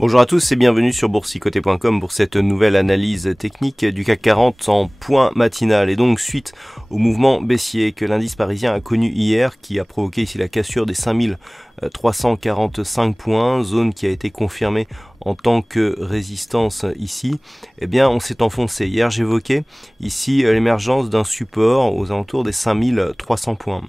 Bonjour à tous et bienvenue sur boursicoté.com pour cette nouvelle analyse technique du CAC 40 en point matinal. Et donc suite au mouvement baissier que l'indice parisien a connu hier qui a provoqué ici la cassure des 5345 points, zone qui a été confirmée en tant que résistance ici, eh bien on s'est enfoncé. Hier j'évoquais ici l'émergence d'un support aux alentours des 5300 points.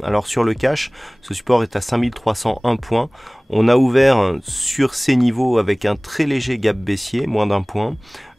Alors sur le cash, ce support est à 5301 points. On a ouvert sur ces niveaux avec un très léger gap baissier, moins d'un point.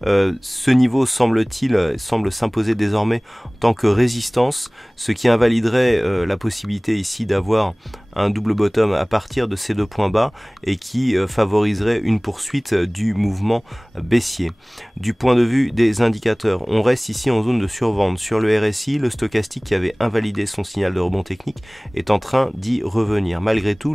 Euh, ce niveau semble-t-il semble s'imposer désormais en tant que résistance, ce qui invaliderait euh, la possibilité ici d'avoir un double bottom à partir de ces deux points bas et qui euh, favoriserait une poursuite du mouvement baissier. Du point de vue des indicateurs, on reste ici en zone de survente. Sur le RSI, le stochastique qui avait invalidé son signal de rebond technique est en train d'y revenir. Malgré tout,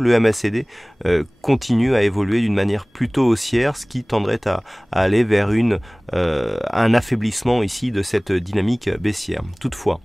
le MACD continue à évoluer d'une manière plutôt haussière, ce qui tendrait à aller vers euh, un affaiblissement ici de cette dynamique baissière. Toutefois,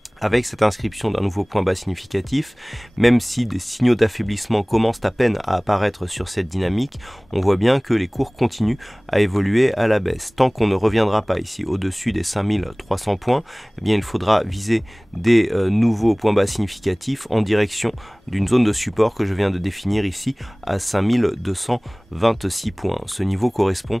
avec cette inscription d'un nouveau point bas significatif, même si des signaux d'affaiblissement commencent à peine à apparaître sur cette dynamique, on voit bien que les cours continuent à évoluer à la baisse. Tant qu'on ne reviendra pas ici au-dessus des 5300 points, eh bien il faudra viser des euh, nouveaux points bas significatifs en direction d'une zone de support que je viens de définir ici à 5226 points. Ce niveau correspond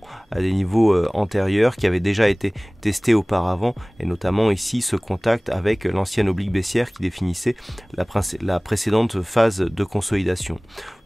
à des niveaux euh, antérieurs qui avaient déjà été testés auparavant et notamment ici ce contact avec l'ancien oblique baissière qui définissait la, la précédente phase de consolidation.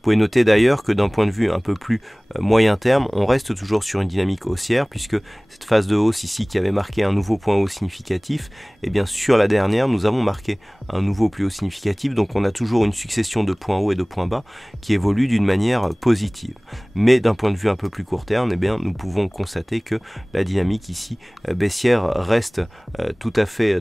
Vous pouvez noter d'ailleurs que d'un point de vue un peu plus euh, moyen terme, on reste toujours sur une dynamique haussière puisque cette phase de hausse ici qui avait marqué un nouveau point haut significatif, et eh bien sur la dernière, nous avons marqué un nouveau plus haut significatif. Donc on a toujours une succession de points hauts et de points bas qui évolue d'une manière positive. Mais d'un point de vue un peu plus court terme, eh bien nous pouvons constater que la dynamique ici euh, baissière reste euh, tout à fait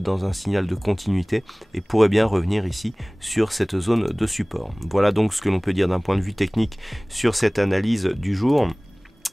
dans un signal de continuité et pourrait bien revenir ici sur cette zone de support. Voilà donc ce que l'on peut dire d'un point de vue technique sur cette analyse du jour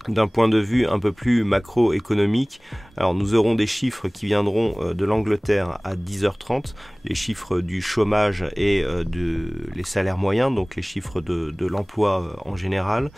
d'un point de vue un peu plus macroéconomique, alors nous aurons des chiffres qui viendront euh, de l'Angleterre à 10h30, les chiffres du chômage et euh, de les salaires moyens, donc les chiffres de, l'emploi euh, en général.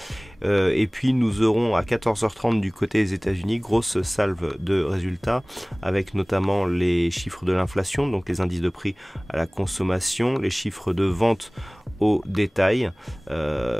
et puis nous aurons à 14h30 du côté des États-Unis grosse salve de résultats avec notamment les chiffres de l'inflation, donc les indices de prix à la consommation, les chiffres de vente au détail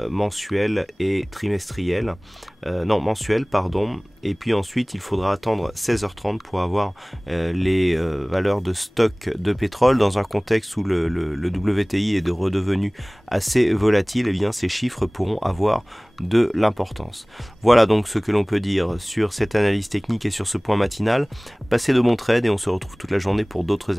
mensuels et trimestriels. non, mensuel, pardon. Et puis ensuite, il faudra attendre 16h30 pour avoir euh, les euh, valeurs de stock de pétrole dans un contexte où le, WTI est de redevenu assez volatile. Et eh bien, ces chiffres pourront avoir de l'importance. Voilà donc ce que l'on peut dire sur cette analyse technique et sur ce point matinal. Passez de bons trades et on se retrouve toute la journée pour d'autres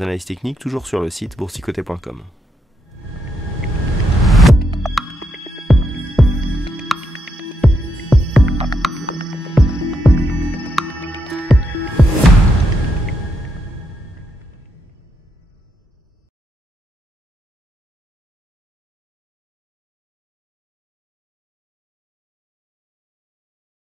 analyses techniques, toujours sur le site boursicoté.com.